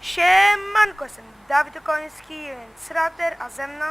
Siemanko, jestem Dawid Okoński, więc Rater, a ze mną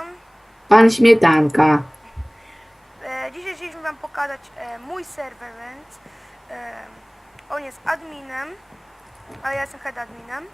Pan Śmietanka. e, dzisiaj chcieliśmy Wam pokazać e, mój serwer, więc e, on jest adminem, a ja jestem head adminem,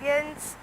więc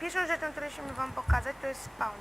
pierwszą rzeczą, którą chcemy Wam pokazać, to jest spawn.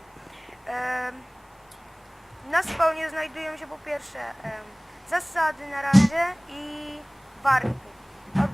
E, na spawnie znajdują się po pierwsze e, zasady na razie i warpy.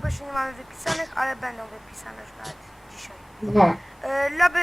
Jeszcze nie mamy wypisanych, ale będą wypisane już nawet dzisiaj. No. E, Dla by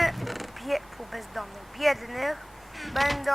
bie, bezdomnych, biednych będą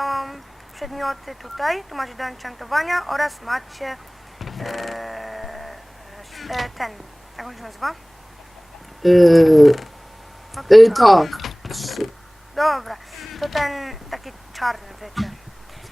przedmioty tutaj, tu macie do enchantowania oraz macie e, e, ten, jak on się nazywa? Yy, No, yy, to. Dobra, to ten taki czarny, wiecie.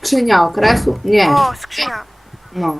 Skrzynia okresu? Nie. O, skrzynia. No.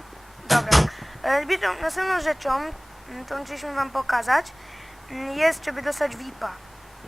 Dobra. E, następną rzeczą, mm, którą chcieliśmy Wam pokazać, mm, jest, żeby dostać VIP-a.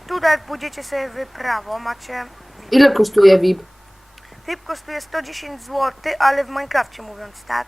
Tutaj jak pójdziecie sobie w prawo, macie Ile kosztuje VIP? VIP kosztuje 110 zł, ale w Minecrafcie mówiąc, tak?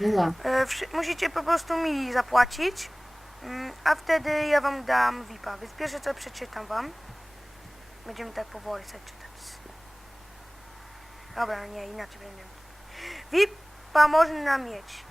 No tak. E, wszy- musicie po prostu mi zapłacić, mm, a wtedy ja wam dam VIP-a. Więc pierwsze co przeczytam wam. Będziemy tak powoli sobie czytać. Dobra, nie, inaczej będziemy. VIP-a można mieć,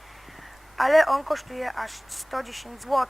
ale on kosztuje aż 110 zł.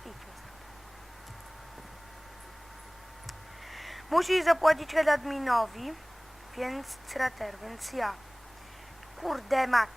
Idźmy stąd. Musi zapłacić adminowi, więc trater, więc ja. Kurde mać.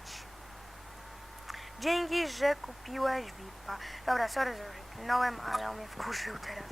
Dzięki, że kupiłeś VIP-a. Dobra, sorry, że kliknąłem, ale on mnie wkurzył teraz.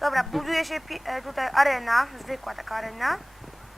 Dobra, buduje się e, tutaj arena, zwykła taka arena.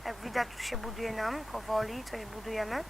Jak widać, tu się buduje nam powoli, coś budujemy.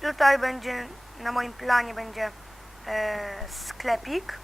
Tutaj będzie, na moim planie będzie e, sklepik.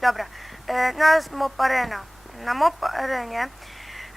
Dobra, e, na mob arena. Na mob arenie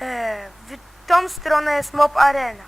e, w tą stronę jest mob arena.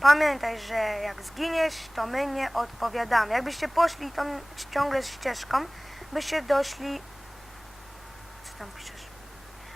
Pamiętaj, że jak zginiesz, to my nie odpowiadamy. Jakbyście poszli tą ciągle ścieżką, byście doszli... Co tam piszesz?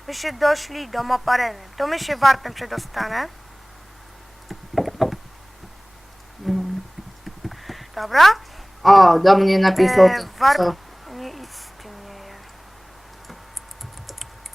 Byście doszli do mob areny. To my się warpem przedostanę. Dobra? O, do mnie napisał E, war- co? Nie istnieje.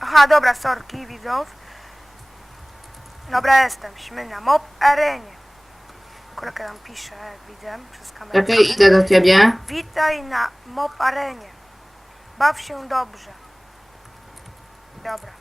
Aha, dobra, sorki widzów. Dobra, jestem.Śmy na mob arenie. Kolega tam pisze, widzę, przez kamerę. Czekaj, idę do ciebie. Witaj na mob arenie. Baw się dobrze. Dobra.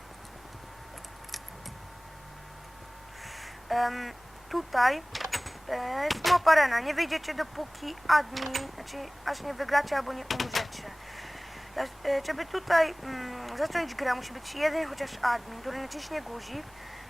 Em, tutaj e, mob arena. Nie wyjdziecie dopóki admin, znaczy aż nie wygracie albo nie umrzecie. E, Żeby tutaj mm, zacząć grę musi być jeden chociaż admin, który naciśnie guzik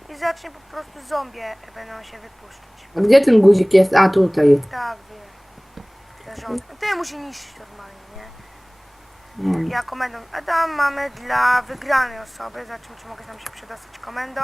i zacznie po prostu zombie będą się wypuszczać. A gdzie ten guzik jest? A, tutaj jest. Tak, wiem. Ty musi niszczyć normalnie, nie? Mm. Ja komendą. A tam mamy dla wygranej osoby. Zobaczymy, czy mogę tam się przedostać komendą.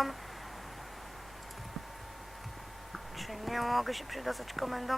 Czy nie mogę się przedostać komendą?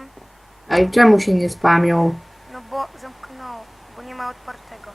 A i czemu się nie spamią? No bo zamknął, bo nie ma otwartego.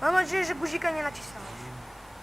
Mam nadzieję, że guzika nie nacisnąłeś.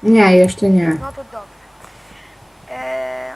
Nie, jeszcze nie. No to dobrze. Eee,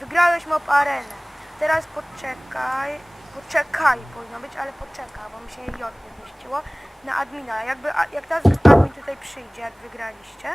wygrałeś mob arenę. Teraz poczekaj. Poczekaj powinno być, ale poczekaj, bo mi się J nie zmieściło. Na admina. Jakby, a- jak teraz admin tutaj przyjdzie, jak wygraliście,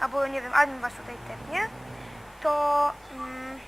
albo nie wiem, admin was tutaj tepnie, to mm,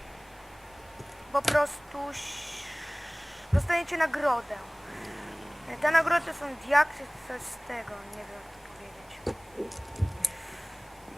po prostu dostaniecie nagrodę. Te nagrody są diaksy, coś z tego, nie wiem jak to powiedzieć.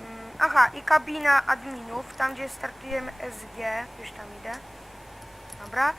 Mm, Aha, i kabina adminów, tam gdzie startujemy SG, już tam idę. Dobra.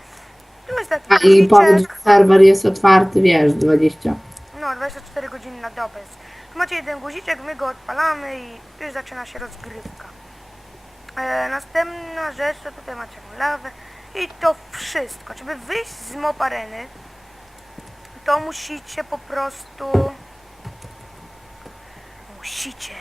Tu jest taki A i powiedz, serwer jest otwarty, wiesz, 20. No, 24 godziny na dobę. jest. Tu macie jeden guziczek, my go odpalamy i już zaczyna się rozgrywka. E, następna rzecz, to tutaj macie lawę i to wszystko. Żeby wyjść z mob areny, to musicie po prostu... Musicie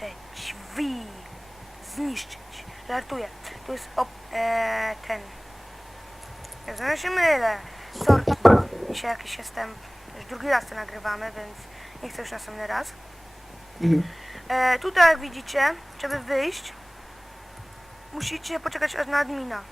te drzwi zniszczyć. Żartuję. Tu jest op, e, ten... Ja się mylę. Sorki. Dzisiaj jakiś jestem... Już drugi raz to nagrywamy, więc nie chcę już następny raz. Mhm. E, tutaj jak widzicie, żeby wyjść, musicie poczekać aż na admina.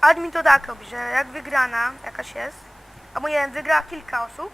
Admin to tak robi, że jak wygrana jakaś jest, albo nie wiem, wygra kilka osób,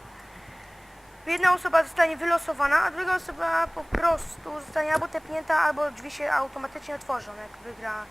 jedna osoba zostanie wylosowana, a druga osoba po prostu zostanie albo tepnięta, albo drzwi się automatycznie otworzą, jak wygra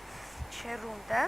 się rundę.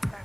Tak.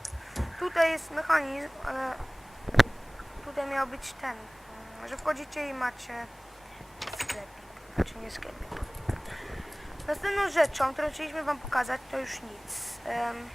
Tutaj jest mechanizm, ale tutaj miał być ten, że wchodzicie i macie sklepik, znaczy nie sklepik. Następną rzeczą, którą chcieliśmy Wam pokazać, to już nic. Em,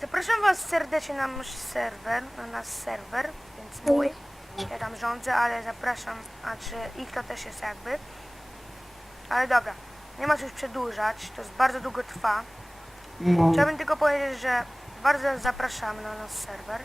zapraszam Was serdecznie na nasz serwer, na nasz serwer, więc mój. Ja tam rządzę, ale zapraszam, a czy ich to też jest jakby. Ale dobra, nie ma co już przedłużać, to jest bardzo długo trwa. No. Chciałbym tylko powiedzieć, że bardzo zapraszamy na nasz serwer.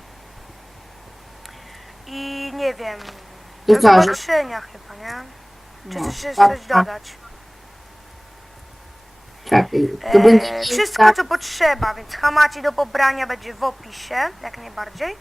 I nie wiem, do że- zobaczenia chyba, nie? Czy No, chcesz jeszcze tak, coś tak. dodać? Czekaj, to będzie Eee, wszystko tak, co potrzeba, więc hamaci do pobrania będzie w opisie, jak najbardziej.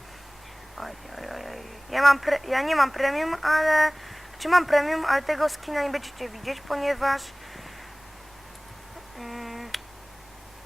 Oj, oj, oj. Ja, mam pre, ja nie mam premium, ale... Czy mam premium, ale tego skina nie będziecie widzieć, ponieważ... Mm,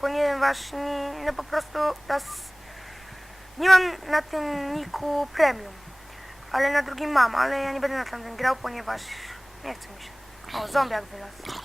ponieważ nie, no po prostu teraz nie mam na tym niku premium. Ale na drugim mam, ale ja nie będę na tamtym grał, ponieważ nie chce mi się. O, zombiak wylazł.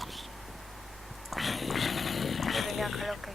Jak, ale okej.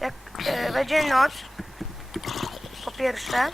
Jak e, będzie noc, po pierwsze,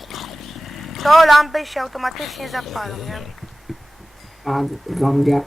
to lampy się automatycznie zapalą, nie? a, zombiak.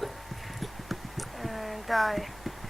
E, daj.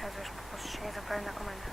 Ja też po prostu się nie zapalę na komendę.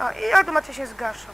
O, i automatycznie się zgaszą.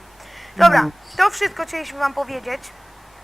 Dobra, No. to wszystko chcieliśmy wam powiedzieć.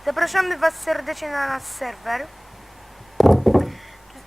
Zapraszamy was serdecznie na nasz serwer.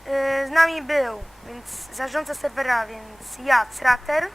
E, Z nami był, więc zarządca serwera, więc ja, Trater.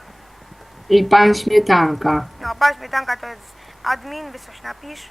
I pan Śmietanka. No, pan śmietanka to jest admin, wy coś napisz.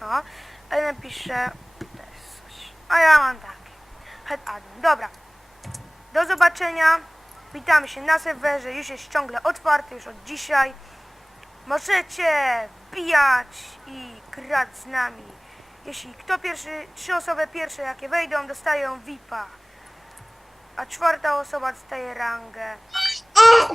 No, ale napiszę to jest coś. A ja mam taki. Head admin. Dobra. Do zobaczenia. Witamy się na serwerze. Już jest ciągle otwarty, już od dzisiaj. Możecie wbijać i grać z nami. Jeśli kto pierwszy, trzy osoby pierwsze jakie wejdą, dostają VIPa. A czwarta osoba dostaje rangę. Co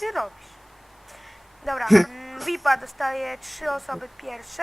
ty robisz? Dobra, mm, VIPa dostaje trzy osoby pierwsze.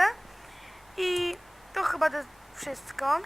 I to chyba to wszystko.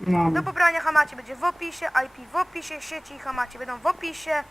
No, Do pobrania Hamacie będzie w opisie, IP w opisie, sieci Hamacie będą w opisie.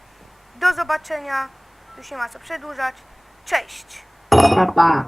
Do zobaczenia. Już nie ma co przedłużać. Cześć! pa, pa.